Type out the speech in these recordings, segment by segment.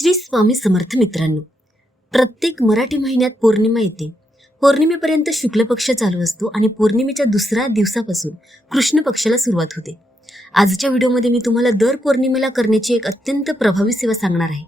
श्री स्वामी समर्थ मित्रांनो प्रत्येक मराठी महिन्यात पौर्णिमा येते. पौर्णिमेपर्यंत शुक्ल पक्ष चालू असतो आणि पौर्णिमेच्या दुसऱ्या दिवसापासून कृष्ण पक्षाला सुरुवात होते. आजच्या व्हिडिओमध्ये मी तुम्हाला दर पौर्णिमेला करण्याची एक अत्यंत प्रभावी सेवा सांगणार आहे.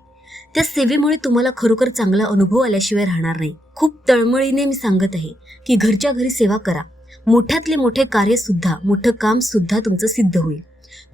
त्या सेवेमुळे तुम्हाला खरोखर चांगला अनुभव आल्याशिवाय राहणार नाही. खूप तळमळीने मी सांगत आहे की घरच्या घरी सेवा करा. मोठ्यातले मोठे कार्य सुद्धा मोठं काम सुद्धा तुमचं सिद्ध होईल.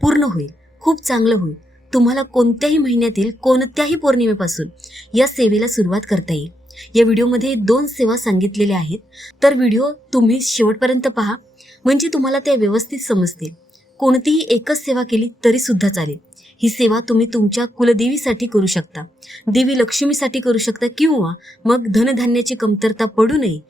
पूर्ण होईल. खूप चांगलं होईल. तुम्हाला कोणत्याही महिन्यातील कोणत्याही पौर्णिमेपासून या सेवेला सुरुवात करता येईल. या व्हिडिओमध्ये दोन सेवा सांगितलेल्या आहेत. तर व्हिडिओ तुम्ही शेवटपर्यंत पहा. म्हणजे तुम्हाला त्या व्यवस्थित समजतील. कोणतीही एकच सेवा केली तरी सुद्धा चालेल. ही सेवा तुम्ही तुमच्या कुलदेवीसाठी करू शकता. देवी लक्ष्मीसाठी करू शकता किंवा मग धनधान्याची कमतरता पडू नये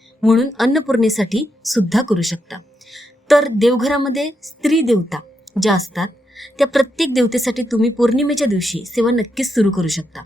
म्हणून अन्नपूर्णेसाठी सुद्धा करू शकता. तर देवघरामध्ये स्त्री देवता ज्या असतात त्या प्रत्येक देवतेसाठी तुम्ही पौर्णिमेच्या दिवशी सेवा नक्कीच सुरू करू शकता.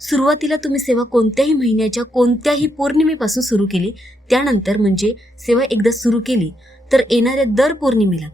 सुरुवातीला तुम्ही सेवा कोणत्याही महिन्याच्या कोणत्याही पौर्णिमेपासून सुरू केली त्यानंतर म्हणजे सेवा एकदा सुरू केली तर येणाऱ्या दर पौर्णिमेला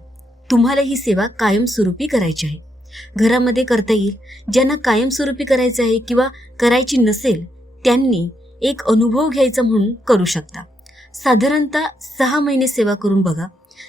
तुम्हाला ही सेवा कायमस्वरूपी करायची आहे. घरामध्ये करता येईल. ज्यांना कायमस्वरूपी करायचं आहे किंवा करायची नसेल त्यांनी एक अनुभव घ्यायचा म्हणून करू शकता. साधारणतः सहा महिने सेवा करून बघा.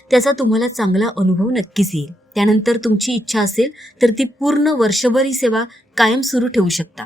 त्याचा तुम्हाला चांगला अनुभव नक्कीच येईल. त्यानंतर तुमची इच्छा असेल तर ती पूर्ण वर्षभर ही सेवा कायम सुरू ठेवू शकता.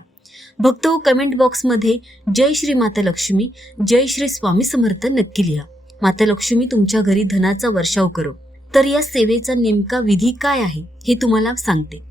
भक्त हो कमेंट बॉक्समध्ये जय श्री माता लक्ष्मी जय श्री स्वामी समर्थ नक्की लिहा. माता लक्ष्मी तुमच्या घरी धनाचा वर्षाव करो. तर या सेवेचा नेमका विधी काय आहे हे तुम्हाला सांगते.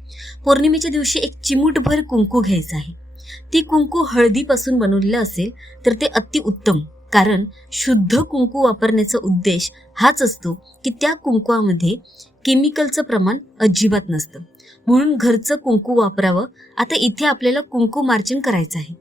पौर्णिमेच्या दिवशी एक चिमूटभर कुंकू घ्यायचं आहे. ती कुंकू हळदीपासून बनवलेलं असेल तर ते अतिउत्तम. कारण शुद्ध कुंकू वापरण्याचा उद्देश हाच असतो की त्या कुंकवामध्ये केमिकलचं प्रमाण अजिबात नसतं. म्हणून घरचं कुंकू वापरावं. आता इथे आपल्याला कुंकू मार्जिन करायचं आहे.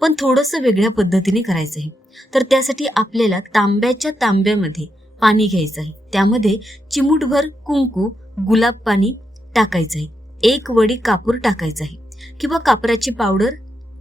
पण थोडंसं वेगळ्या पद्धतीने करायचं आहे. तर त्यासाठी आपल्याला तांब्याच्या तांब्यामध्ये पाणी घ्यायचं आहे. त्यामध्ये चिमूटभर कुंकू गुलाब पाणी टाकायचं आहे. एक वडी कापूर टाकायचं आहे. किंवा कापराची पावडर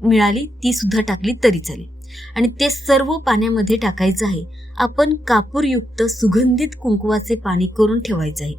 मिळाली ती सुद्धा टाकली तरी चालेल. आणि ते सर्व पाण्यामध्ये टाकायचं आहे. आपण कापूरयुक्त सुगंधित कुंकवाचे पाणी करून ठेवायचं आहे.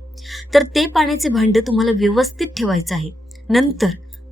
तर ते पाण्याचे भांड तुम्हाला व्यवस्थित ठेवायचं आहे. नंतर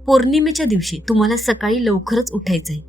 पौर्णिमेच्या दिवशी तुम्हाला सकाळी लवकरच उठायचं आहे.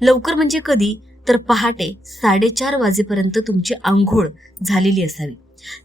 लवकर म्हणजे कधी? तर पहाटे साडेचार वाजेपर्यंत तुमची आंघोळ झालेली असावी.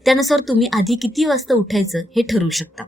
त्यानुसार तुम्ही आधी किती वाजता उठायचं हे ठरवू शकता.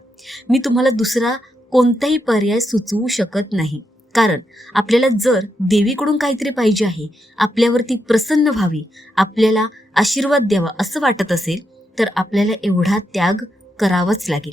मी तुम्हाला दुसरा कोणताही पर्याय सुचवू शकत नाही. कारण आपल्याला जर देवीकडून काहीतरी पाहिजे आहे आपल्यावरती प्रसन्न व्हावी आपल्याला आशीर्वाद द्यावा असं वाटत असेल तर आपल्याला एवढा त्याग करावाच लागेल.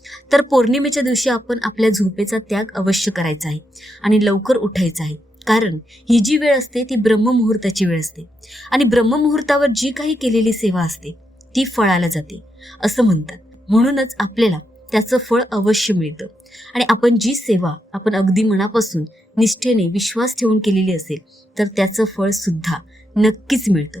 तर पौर्णिमेच्या दिवशी आपण आपल्या झोपेचा त्याग अवश्य करायचा आहे आणि लवकर उठायचं आहे. कारण ही जी वेळ असते ती ब्रह्ममुहूर्ताची वेळ असते. आणि ब्रह्ममुहूर्तावर जी काही केलेली सेवा असते ती फळाला जाते असं म्हणतात. म्हणूनच आपल्याला त्याचं फळ अवश्य मिळतं. आणि आपण जी सेवा आपण अगदी मनापासून निष्ठेने विश्वास ठेवून केलेली असेल तर त्याचं फळ सुद्धा नक्कीच मिळतं.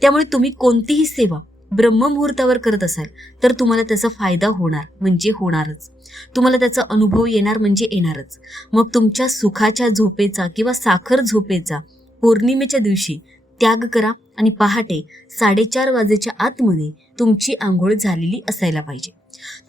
त्यामुळे तुम्ही कोणतीही सेवा ब्रह्ममुहूर्तावर करत असाल तर तुम्हाला त्याचा फायदा होणार म्हणजे होणारच. तुम्हाला त्याचा अनुभव येणार म्हणजे येणारच. मग तुमच्या सुखाच्या झोपेचा किंवा साखर झोपेचा पौर्णिमेच्या दिवशी त्याग करा आणि पहाटे साडेचार वाजेच्या आतमध्ये तुमची आंघोळ झालेली असायला पाहिजे.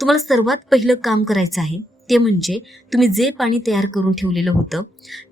तुम्हाला सर्वात पहिलं काम करायचं आहे ते म्हणजे तुम्ही जे पाणी तयार करून ठेवलेलं होतं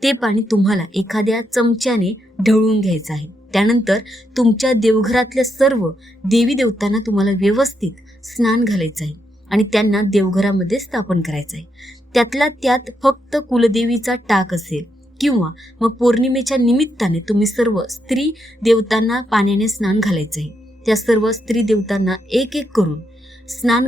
ते पाणी तुम्हाला एखाद्या चमच्याने ढवळून घ्यायचं आहे. त्यानंतर तुमच्या देवघरातल्या सर्व देवी देवतांना तुम्हाला व्यवस्थित स्नान घालायचं आहे आणि त्यांना देवघरामध्ये स्थापन करायचं आहे. त्यातला त्यात फक्त कुलदेवीचा टाक असेल किंवा मग पौर्णिमेच्या निमित्ताने तुम्ही सर्व स्त्री देवतांना पाण्याने स्नान घालायचं आहे. त्या सर्व स्त्री देवतांना एक एक करून स्नान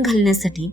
घालण्यासाठी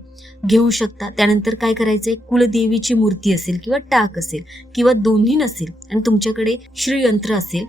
घेऊ शकता. त्यानंतर काय करायचंय? कुलदेवीची मूर्ती असेल किंवा टाक असेल किंवा दोन्ही नसेल आणि तुमच्याकडे श्रीयंत्र असेल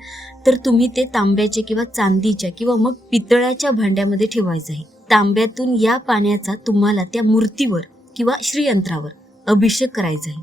तर तुम्ही ते तांब्याचे किंवा चांदीच्या किंवा मग पितळाच्या भांड्यामध्ये ठेवायचं आहे. तांब्यातून या पाण्याचा तुम्हाला त्या मूर्तीवर किंवा श्रीयंत्रावर अभिषेक करायचा आहे.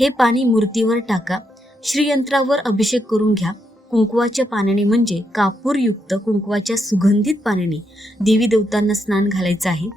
हे पाणी मूर्तीवर टाका. श्रीयंत्रावर अभिषेक करून घ्या. कुंकवाच्या पाण्याने म्हणजे कापूरयुक्त कुंकवाच्या सुगंधित पाण्याने देवी देवतांना स्नान घालायचं आहे.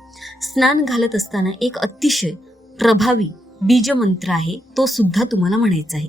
स्नान घालत असताना एक अतिशय प्रभावी बीज मंत्र आहे तो सुद्धा तुम्हाला म्हणायचा आहे.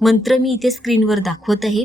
मंत्र मी इथे स्क्रीनवर दाखवत आहे.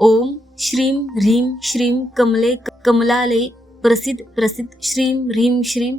ओम श्रीम ह्रीम श्रीम कमले कमलालय प्रसिद्ध प्रसिद्ध श्रीम ह्रीम श्रीम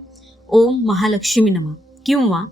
ओम महालक्ष्मी नमः किंवा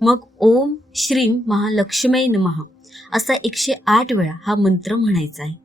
मग ओम श्रीम महालक्ष्मी नमः असा एकशे आठ वेळा हा मंत्र म्हणायचा आहे.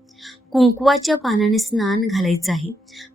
कुंकवाच्या पानाने स्नान घालायचं आहे.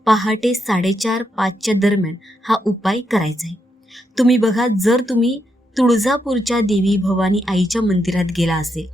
पहाटे साडेचार पाचच्या दरम्यान हा उपाय करायचा आहे. तुम्ही बघा जर तुम्ही तुळजापूरच्या देवी भवानी आईच्या मंदिरात गेला असेल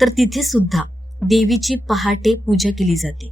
तर तिथे सुद्धा देवीची पहाटे पूजा केली जाते.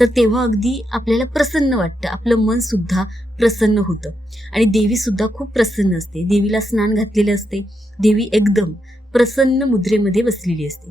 तर तेव्हा अगदी आपल्याला प्रसन्न वाटतं. आपलं मन सुद्धा प्रसन्न होतं. आणि देवी सुद्धा खूप प्रसन्न असते. देवीला स्नान घातलेलं असते. देवी एकदम प्रसन्न मुद्रेमध्ये बसलेली असते.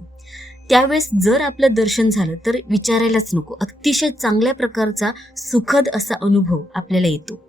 त्यावेळेस जर आपलं दर्शन झालं तर विचारायलाच नको. अतिशय चांगल्या प्रकारचा सुखद असा अनुभव आपल्याला येतो.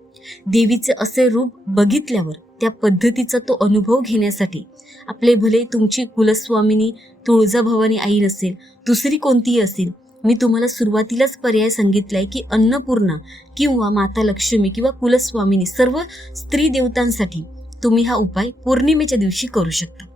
देवीचे असे रूप बघितल्यावर त्या पद्धतीचा तो अनुभव घेण्यासाठी आपले भले तुमची कुलस्वामिनी तुळजाभवानी आई नसेल दुसरी कोणतीही असेल मी तुम्हाला सुरुवातीलाच पर्याय सांगितलाय की अन्नपूर्णा किंवा माता लक्ष्मी किंवा कुलस्वामिनी सर्व स्त्री देवतांसाठी तुम्ही हा उपाय पौर्णिमेच्या दिवशी करू शकता.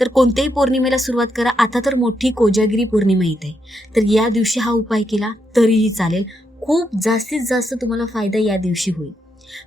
तर कोणत्याही पौर्णिमेला सुरुवात करा. आता तर मोठी कोजागिरी पौर्णिमा येत आहे. तर या दिवशी हा उपाय केला तरीही चालेल. खूप जास्तीत जास्त तुम्हाला फायदा या दिवशी होईल.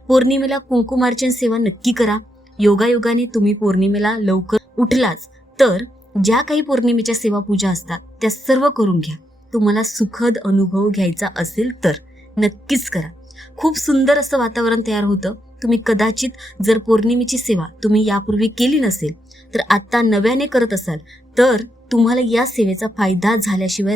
पौर्णिमेला कुंकुमार्चन सेवा नक्की करा. योगायोगाने तुम्ही पौर्णिमेला लवकर उठलाच तर ज्या काही पौर्णिमेच्या सेवा पूजा असतात त्या सर्व करून घ्या. तुम्हाला सुखद अनुभव घ्यायचा असेल तर नक्कीच करा. खूप सुंदर असं वातावरण तयार होतं. तुम्ही कदाचित जर पौर्णिमेची सेवा तुम्ही यापूर्वी केली नसेल तर आत्ता नव्याने करत असाल तर तुम्हाला या सेवेचा फायदा झाल्याशिवाय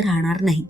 राहणार नाही.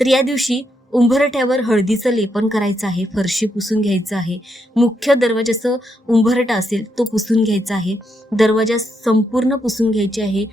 तर या दिवशी उंबरट्यावर हळदीचं लेपन करायचं आहे फरशी पुसून घ्यायचं आहे. मुख्य दरवाजाचं उंबरटा असेल तो पुसून घ्यायचा आहे. दरवाजा संपूर्ण पुसून घ्यायची आहे.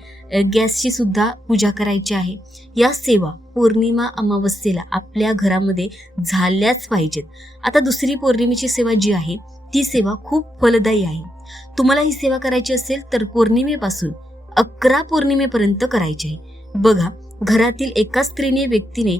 गॅसची सुद्धा पूजा करायची आहे. या सेवा पौर्णिमा अमावस्येला आपल्या घरामध्ये झाल्याच पाहिजेत. आता दुसरी पौर्णिमेची सेवा जी आहे ती सेवा खूप फलदायी आहे. तुम्हाला ही सेवा करायची असेल तर पौर्णिमेपासून अकरा पौर्णिमेपर्यंत करायची आहे. बघा घरातील एका स्त्रीने व्यक्तीने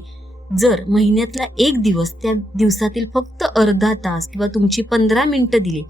जर महिन्यातला एक दिवस त्या दिवसातील फक्त अर्धा तास किंवा तुमची पंधरा मिनिटं दिली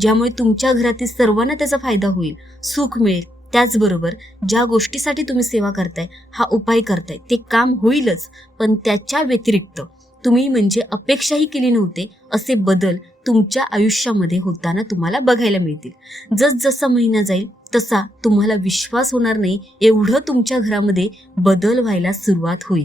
ज्यामुळे तुमच्या घरातील सर्वांना त्याचा फायदा होईल सुख मिळेल. त्याचबरोबर ज्या गोष्टीसाठी तुम्ही सेवा करताय हा उपाय करताय ते काम होईलच. पण त्याच्या व्यतिरिक्त तुम्ही म्हणजे अपेक्षाही केली नव्हते असे बदल तुमच्या आयुष्यामध्ये होताना तुम्हाला बघायला मिळतील. जसजसा महिना जाईल तसा तुम्हाला विश्वास होणार नाही एवढं तुमच्या घरामध्ये बदल व्हायला सुरुवात होईल.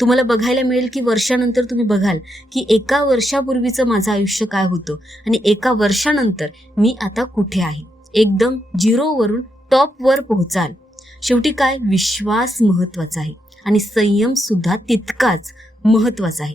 तुम्हाला बघायला मिळेल की वर्षानंतर तुम्ही बघाल की एका वर्षापूर्वीचं माझं आयुष्य काय होतं आणि एका वर्षानंतर मी आता कुठे आहे. एकदम झिरोवरून टॉपवर पोहोचाल. शेवटी काय? विश्वास महत्त्वाचा आहे आणि संयम सुद्धा तितकाच महत्त्वाचा आहे.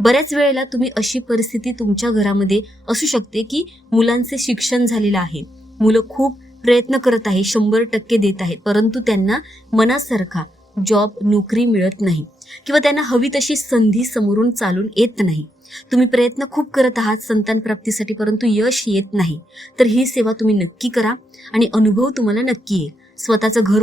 बऱ्याच वेळेला तुम्ही अशी परिस्थिती तुमच्या घरामध्ये असू शकते की मुलांचे शिक्षण झालेलं आहे. मुलं खूप प्रयत्न करत आहे शंभर टक्के देत आहेत परंतु त्यांना मनासारखा जॉब नोकरी मिळत नाही किंवा त्यांना हवी तशी संधी समोरून चालून येत नाही. तुम्ही प्रयत्न खूप करत आहात संतान प्राप्तीसाठी परंतु यश येत नाही. तर ही सेवा तुम्ही नक्की करा आणि अनुभव तुम्हाला नक्की येईल. स्वतःचं घर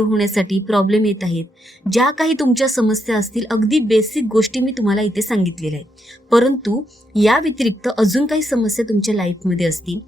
होण्यासाठी प्रॉब्लेम येत आहेत. ज्या काही तुमच्या समस्या असतील अगदी बेसिक गोष्टी मी तुम्हाला इथे सांगितलेल्या आहेत. परंतु या व्यतिरिक्त अजून काही समस्या तुमच्या लाईफमध्ये असतील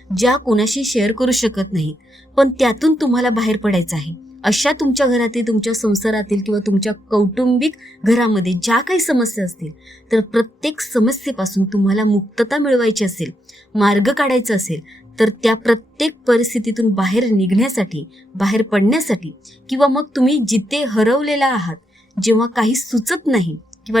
ज्या कोणाशी शेअर करू शकत नाहीत. पण त्यातून तुम्हाला बाहेर पडायचं आहे. अशा तुमच्या घरातील तुमच्या संसारातील किंवा तुमच्या कौटुंबिक घरामध्ये ज्या काही समस्या असतील तर प्रत्येक समस्येपासून तुम्हाला मुक्तता मिळवायची असेल मार्ग काढायचा असेल तर त्या प्रत्येक परिस्थितीतून बाहेर निघण्यासाठी बाहेर पडण्यासाठी किंवा मग तुम्ही जिथे हरवलेला आहात जेव्हा काही सुचत नाही किंवा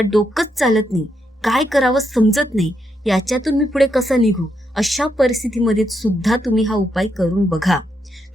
डोकंच चालत नाही काय करावं समजत नाही याच्यातून मी पुढे कसं निघू? अशा परिस्थितीमध्ये सुद्धा तुम्ही हा उपाय करून बघा.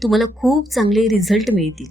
तुम्हाला खूप चांगले रिझल्ट मिळतील.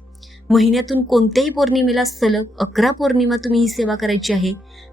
महिन्यातून कोणत्याही पौर्णिमेला सलग अकरा पौर्णिमा तुम्ही ही सेवा करायची आहे.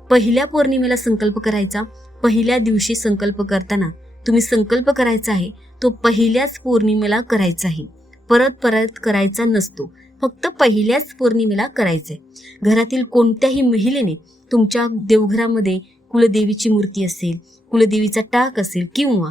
पहिल्या पौर्णिमेला संकल्प करायचा. पहिल्या दिवशी संकल्प करताना तुम्ही संकल्प करायचा आहे तो पहिल्याच पौर्णिमेला करायचा आहे. परत परत करायचा नसतो. फक्त पहिल्याच पौर्णिमेला करायचंय. घरातील कोणत्याही महिलेने तुमच्या देवघरामध्ये कुलदेवीची मूर्ती असेल कुलदेवीचा टाक असेल किंवा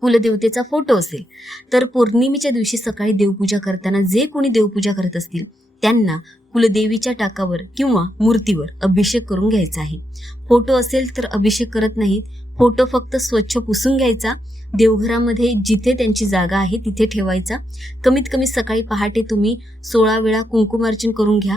कुलदेवतेचा फोटो असेल तर पौर्णिमेच्या दिवशी सकाळी देवपूजा करताना जे कोणी देवपूजा करत असतील त्यांना कुलदेवीच्या टाकावर किंवा मूर्तीवर अभिषेक करून घ्यायचा आहे. फोटो असेल तर अभिषेक करत नाहीत फोटो फक्त स्वच्छ पुसून घ्यायचा देवघरामध्ये जिथे त्यांची जागा आहे तिथे ठेवायचा. कमीत कमी सकाळी पहाटे तुम्ही सोळा वेळा कुंकुमार्चन करून घ्या.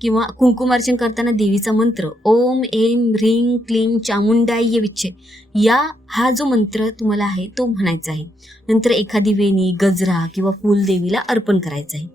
किंवा कुंकुमार्चन करताना देवीचा मंत्र ओम एम ह्रीम क्लीं चामुंडाय विच्छे या हा जो मंत्र तुम्हाला आहे तो म्हणायचा आहे. नंतर एखादी वेणी गजरा किंवा फूल देवीला अर्पण करायचं आहे.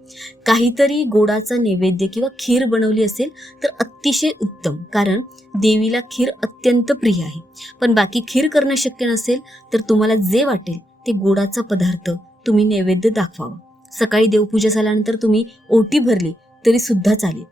काहीतरी गोडाचा नैवेद्य किंवा खीर बनवली असेल तर अतिशय उत्तम कारण देवीला खीर अत्यंत प्रिय आहे. पण बाकी खीर करणं शक्य नसेल तर तुम्हाला जे वाटेल ते गोडाचा पदार्थ तुम्ही नैवेद्य दाखवावा. सकाळी देवपूजा झाल्यानंतर तुम्ही ओटी भरली तरी सुद्धा चालेल.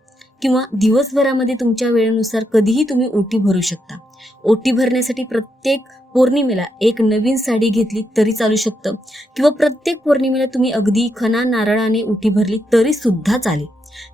किंवा दिवसभरामध्ये तुमच्या वेळेनुसार कधीही तुम्ही ओटी भरू शकता. ओटी भरण्यासाठी प्रत्येक पौर्णिमेला एक नवीन साडी घेतली तरी चालू शकतं. किंवा प्रत्येक पौर्णिमेला तुम्ही अगदी खना नारळाने ओटी भरली तरी सुद्धा चालेल.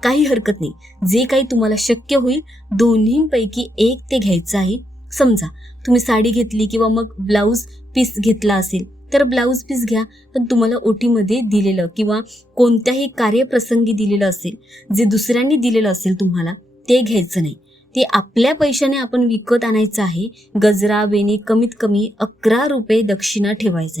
काही हरकत नाही. जे काही तुम्हाला शक्य होईल दोन्हीपैकी एक ते घ्यायचं आहे. समजा तुम्ही साडी घेतली किंवा मग ब्लाऊज पीस घेतला असेल तर ब्लाऊज पीस घ्या पण तुम्हाला ओटीमध्ये दिलेलं किंवा कोणत्याही कार्यप्रसंगी दिलेलं असेल जे दुसऱ्यांनी दिलेलं असेल तुम्हाला ते घ्यायचं नाही. ते आपल्या पैशाने आपण विकत आणायचं आहे गजरा वेणी कमीत कमी अकरा रुपये दक्षिणा ठेवायचं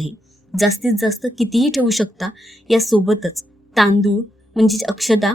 आहे. जास्तीत जास्त कितीही ठेवू शकता यासोबतच तांदूळ म्हणजे अक्षदा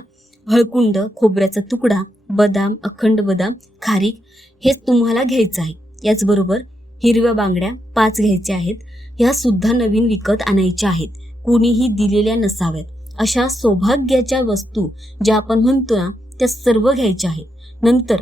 हळकुंड खोबऱ्याचा तुकडा बदाम अखंड बदाम खारीक हे तुम्हाला घ्यायचं आहे. याचबरोबर हिरव्या बांगड्या पाच घ्यायच्या आहेत. ह्या सुद्धा नवीन विकत आणायच्या आहेत. कुणीही दिलेल्या नसाव्यात. अशा सौभाग्याच्या वस्तू ज्या आपण म्हणतो ना त्या सर्व घ्यायच्या आहेत. नंतर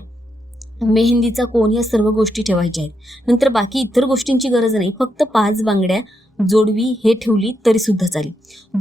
मेहंदीचा कोण या सर्व गोष्टी ठेवायच्या आहेत. नंतर बाकी इतर गोष्टींची गरज नाही. फक्त पाच बांगड्या जोडवी हे ठेवली तरी सुद्धा चालेल.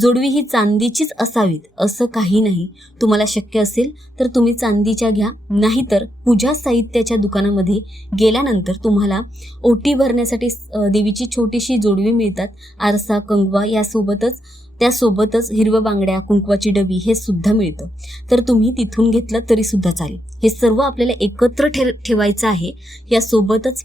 जोडवी ही चांदीचीच असावीत असं काही नाही. तुम्हाला शक्य असेल तर तुम्ही चांदीच्या घ्या. नाहीतर पूजा साहित्याच्या दुकानामध्ये गेल्यानंतर तुम्हाला ओटी भरण्यासाठी देवीची छोटीशी जोडवी मिळतात. आरसा कंगवा यासोबतच त्यासोबतच हिरव्या बांगड्या कुंकवाची डबी हे सुद्धा मिळतं. तर तुम्ही तिथून घेतलं तरी सुद्धा चालेल. हे सर्व आपल्याला एकत्र ठे ठेवायचं आहे. यासोबतच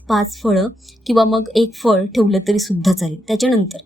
पाच फळं किंवा मग एक फळ ठेवलं तरी सुद्धा चालेल. त्याच्यानंतर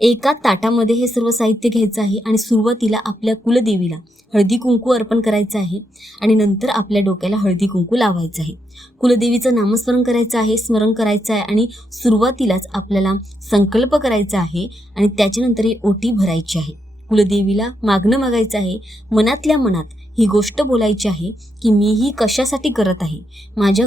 एका ताटामध्ये हे सर्व साहित्य घ्यायचं आहे आणि सुरुवातीला आपल्या कुलदेवीला हळदी कुंकू अर्पण करायचं आहे आणि नंतर आपल्या डोक्याला हळदी कुंकू लावायचं आहे. कुलदेवीचं नामस्मरण करायचं आहे स्मरण करायचं आहे आणि सुरुवातीलाच आपल्याला संकल्प करायचा आहे आणि त्याच्यानंतर ही ओटी भरायची आहे. कुलदेवीला मागणं मागायचं आहे मनातल्या मनात ही गोष्ट बोलायची आहे की मी ही कशासाठी करत आहे? माझ्या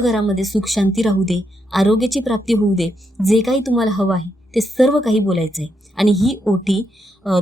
घरामध्ये सुख शांती राहू दे आरोग्याची प्राप्ती होऊ दे जे काही तुम्हाला हवं आहे ते सर्व काही बोलायचं आहे आणि ही ओटी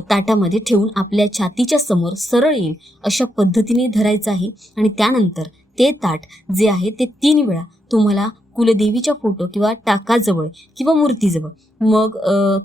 ताटामध्ये ठेवून आपल्या छातीच्या समोर सरळ येईल अशा पद्धतीने धरायचं आहे. आणि त्यानंतर ते ताट जे आहे ते तीन वेळा तुम्हाला कुलदेवीच्या फोटो किंवा टाकाजवळ किंवा मूर्तीजवळ मग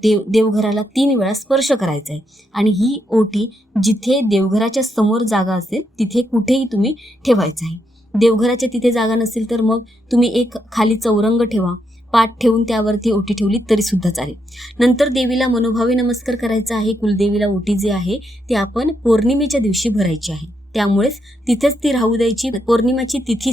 देव देवघराला तीन वेळा स्पर्श करायचा आहे आणि ही ओटी जिथे देवघराच्या समोर जागा असेल तिथे कुठेही तुम्ही ठेवायचं आहे देवघराच्या तिथे जागा नसेल तर मग तुम्ही एक खाली चौरंग ठेवा पाठ ठेवून त्यावरती ओटी ठेवली तरी सुद्धा चालेल. नंतर देवीला मनोभावे नमस्कार करायचा आहे. कुलदेवीला ओटी जी आहे ती आपण पौर्णिमेच्या दिवशी भरायची आहे. त्यामुळेच तिथेच ती राहू द्यायची. पौर्णिमाची तिथी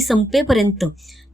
संपेपर्यंत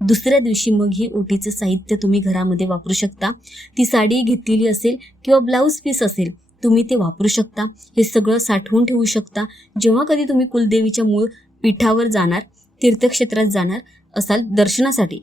दुसऱ्या दिवशी मग ही ओटीचं साहित्य तुम्ही घरामध्ये वापरू शकता. ती साडी घेतलेली असेल किंवा ब्लाऊज पीस असेल तुम्ही ते वापरू शकता. हे सगळं साठवून ठेवू शकता. जेव्हा कधी तुम्ही कुलदेवीच्या मूळ पीठावर जाणार तीर्थक्षेत्रात जाणार असाल दर्शनासाठी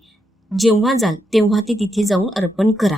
जेव्हा जाल तेव्हा ते तिथे जाऊन अर्पण करा.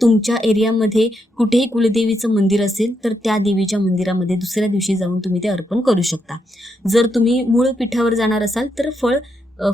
तुमच्या एरियामध्ये कुठेही कुलदेवीचं मंदिर असेल तर त्या देवीच्या मंदिरामध्ये दुसऱ्या दिवशी जाऊन तुम्ही ते अर्पण करू शकता. जर तुम्ही मूळ पीठावर जाणार असाल तर फळ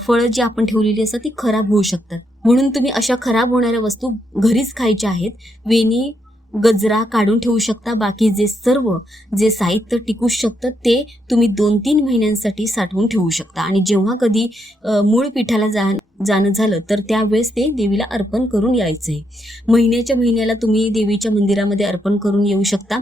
फळं जी आपण ठेवलेली असतात ती खराब होऊ शकतात. म्हणून तुम्ही अशा खराब होणाऱ्या वस्तू घरीच खायच्या आहेत. वेणी गजरा काढून ठेवू शकता. बाकी जे सर्व जे साहित्य टिकू शकतं ते तुम्ही दोन तीन महिन्यांसाठी साठवून ठेवू शकता. आणि जेव्हा कधी मूळ पीठाला जा जाणं झालं तर त्यावेळेस ते देवीला अर्पण करून यायचं. आहे महिन्याच्या महिन्याला तुम्ही देवीच्या मंदिरामध्ये अर्पण करून येऊ शकता.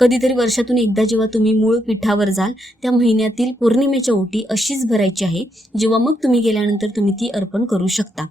कधीतरी वर्षातून एकदा जेव्हा तुम्ही मूळ पीठावर जाल त्या महिन्यातील पौर्णिमेच्या ओटी अशीच भरायची आहे. जेव्हा मग तुम्ही गेल्यानंतर तुम्ही ती अर्पण करू शकता.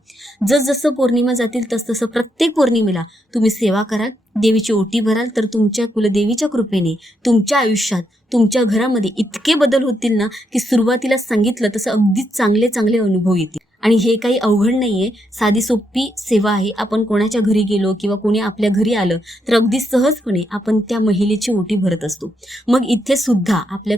जसजसं पौर्णिमा जातील तसतसं प्रत्येक पौर्णिमेला तुम्ही सेवा कराल देवीची ओटी भराल तर तुमच्या कुलदेवीच्या कृपेने तुमच्या आयुष्यात तुमच्या घरामध्ये इतके बदल होतील ना की सुरुवातीला सांगितलं तसं अगदीच चांगले चांगले अनुभव येतील. आणि हे काही अवघड नाहीये. साधी सोपी सेवा आहे. आपण कोणाच्या घरी गेलो किंवा कोणी आपल्या घरी आलं तर अगदी सहजपणे आपण त्या महिलेची ओटी भरत असतो. मग इथे सुद्धा आपल्या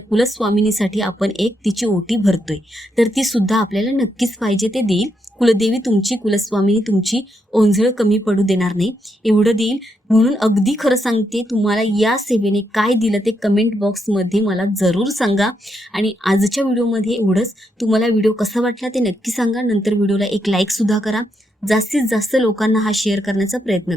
कुलस्वामिनीसाठी आपण एक तिची ओटी भरतोय. तर ती सुद्धा आपल्याला नक्कीच पाहिजे ते देईल. कुलदेवी तुमची कुलस्वामिनी तुमची ओंझळ कमी पडू देणार नाही. एवढं देईल. म्हणून अगदी खरं सांगते तुम्हाला या सेवेने काय दिलं ते कमेंट बॉक्समध्ये मला जरूर सांगा. आणि आजच्या व्हिडिओमध्ये एवढंच. तुम्हाला व्हिडिओ कसा वाटला ते नक्की सांगा. नंतर व्हिडिओला एक लाईकसुद्धा करा. जास्तीत जास्त लोकांना हा शेअर करण्याचा प्रयत्न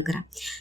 करा.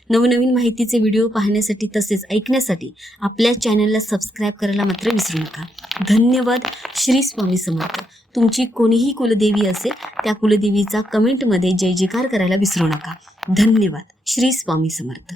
नवनवीन माहितीचे व्हिडिओ पाहण्यासाठी तसेच ऐकण्यासाठी आपल्या चॅनलला सबस्क्राईब करायला मात्र विसरू नका. धन्यवाद. श्री स्वामी समर्थ. तुमची कोणीही कुलदेवी असेल त्या कुलदेवीचा कमेंटमध्ये जय जयकार करायला विसरू नका. धन्यवाद. श्री स्वामी समर्थ.